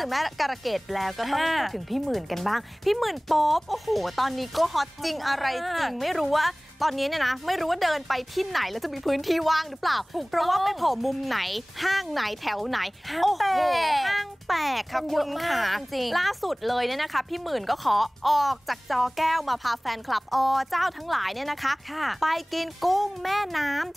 ถึงแม่การะเกดแล้วก็ต้องอ่าพูดถึงพี่หมื่นกันบ้างพี่หมื่นโป๊ปโอ้โหตอนนี้ก็ฮอตจริงฮอตมากอะไรจริงไม่รู้ว่าตอนนี้เนี่ยนะไม่รู้ว่าเดินไปที่ไหนแล้วจะมีพื้นที่ว่างหรือเปล่าถูกเพราะว่าต้องไปโผล่มุมไหนห้างไหนแถวไหนห้างโอ้โหแตกห้าง แตกค่ะคนเยคุอะณมากค่ะจริงๆล่าสุดเลยเนี่ยนะคะ พี่หมื่นก็ขอออกจากจอแก้วมาพาแฟนคลับอเจ้าทั้งหลายเนี่ยนะคะค่ะไปกินกุ้งแม่น้ำ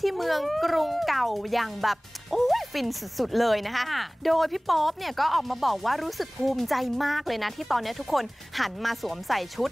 ที่เมืองกรุงเก่าอย่างแบบโอ้ยฟินสุดๆเลยนะคะค่ะโดยพี่โป๊ปเนี่ยก็ออกมาบอกว่ารู้สึกภูมิใจมากเลยนะ ที่ตอนนี้ทุกคนหันมาสวมใส่ชุด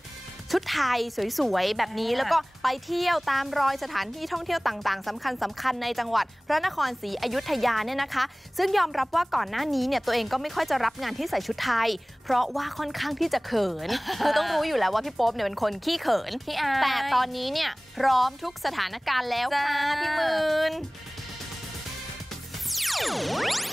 ชุดไทยสวยๆ แบบนี้อ่าแล้วก็ไปเที่ยวตามรอยสถานที่ท่องเที่ยวต่างๆสำคัญสคัญๆในจังหวัด พระนครศรีอยุธยาเนี่ยนะคะ ซึ่งยอมรับว่าก่อนหน้านี้เนี่ยตัวเองก็ไม่ค่อยจะรับงานที่ใส่ชุดไทย เพราะว่าค่อนข้างที่จะเขิน คือต้องรู้อยู่แล้วว่าพี่โป๊ปเนี่ยเป็นคนขี้เขินพี่อายแต่ตอนนี้เนี่ยพร้อมทุกสถานการณ์แล้วค่ะจ้าพี่หมื่น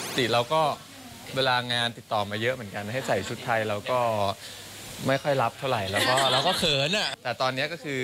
ปกติเราก็เวลางานติดต่อมาเยอะเหมือนกันให้ใส่ชุดไทยเราก็ ไม่ค่อยรับเท่าไหร่แล้วก็เราก็เขินอะแต่ตอนนี้ก็คือ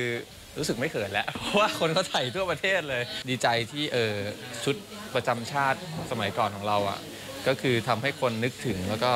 รู้สึกไม่เขินแล้ว เพราะว่าคนเขาใส่ทั่วประเทศเลย ดีใจที่เออชุดประจำชาติสมัยก่อนของเราอะก็คือทำให้คนนึกถึงแล้วก็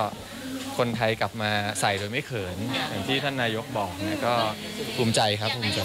คนไทยกลับมาใส่โดยไม่เขิน อย่างที่ท่านนายกบอกเนี่ยก็ภูมิใจครับภูมิใจ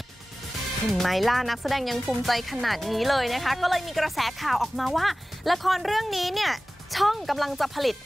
เห็นไหมล่านักแสดงยังภูมิใจขนาดนี้เลยนะคะ ก็เลยมีกระแสข่าวออกมาว่า ละครเรื่องนี้เนี่ยช่องกำลังจะผลิต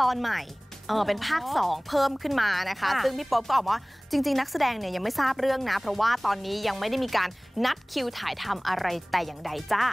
ตอนใหม่ เออเป็นภาค 2 เพิ่มขึ้นมานะคะค่ะซึ่งพี่ป๊อบก็ออกมาว่าจริง ๆ นักแสดงเนี่ยยังไม่ทราบเรื่องนะ เพราะว่าตอนนี้ยังไม่ได้มีการนัดคิวถ่ายทำอะไรแต่อย่างใดจ้า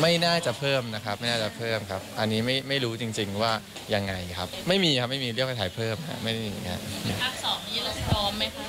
ไม่น่าจะเพิ่มนะครับ ไม่น่าจะเพิ่มครับ อันนี้ไม่ไม่รู้จริง ๆ ว่ายังไงครับ ไม่มีครับไม่มีเรียกไปถ่ายเพิ่มฮะไม่มีครับภาคสองนี้เราพร้อมไหมคะ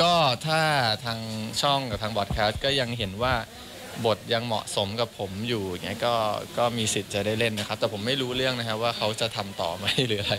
ก็ถ้าทางช่องกับทางบอดแคสต์ก็ยังเห็นว่า บทยังเหมาะสมกับผมอยู่อย่างเงี้ยก็ก็มีสิทธิ์จะได้เล่นนะครับแต่ผมไม่รู้เรื่องนะครับว่าเขาจะทำต่อไหมหรืออะไร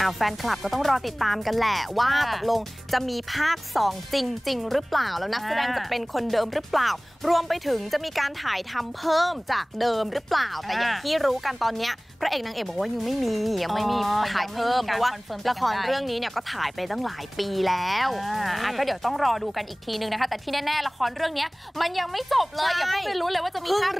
อ้าวแฟนคลับก็ต้องรอติดตามกันแหละว่าค่ะตกลงจะมีภาค 2 จริงๆหรือเปล่าแล้วนักแสดงอ่าจะเป็นคนเดิมหรือเปล่า รวมไปถึงจะมีการถ่ายทำเพิ่มจากเดิมหรือเปล่า แต่อย่างอ่าที่รู้กันตอนเนี้ยพระเอกนางเอกบอกว่ายังไม่มียังไม่มีอ๋อถ่ายเพิ่มยังไม่มีเพราะว่าการ confirm ละครแต่อย่างใดเรื่องนี้เนี่ยก็ถ่ายไปตั้งหลายปีแล้วอ่าอะก็เดี๋ยวต้องรอดูกันอีกทีนึงนะคะ แต่ที่แน่ๆละครเรื่องเนี้ยมันยังไม่จบเลยใช่อย่าเพิ่งไปรู้นเลยว่าจะมีเพิ่งภาค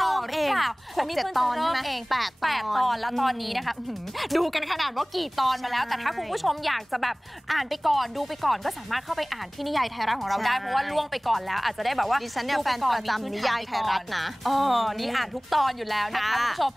ต่อหรือเปล่าเริ่มเองหกเจ็ดพิ่งตอนจะเริ่ใช่ไหมเองแปดแปดตอนตอนแล้วตอนนี้นะคะอื้อหือดูกันขนาดว่ากี่ตอนมาแล้วใช่แต่ถ้าคุณผู้ชมอยากจะแบบอ่านไปก่อนดูไปก่อนก็สามารถเข้าไปอ่านที่นิยายไทยรัฐของเราได้ใช่เพราะว่าล่วงไปก่อนแล้วอาจจะได้แบบว่าดิฉันเนี่ยดูแฟไปนก่อประจำมีพื้นิฐยายไทยรัฐนะอ๋อนี่อ่านทุกตอนอยู่แล้วนะคะค่ะคุณผู้ชม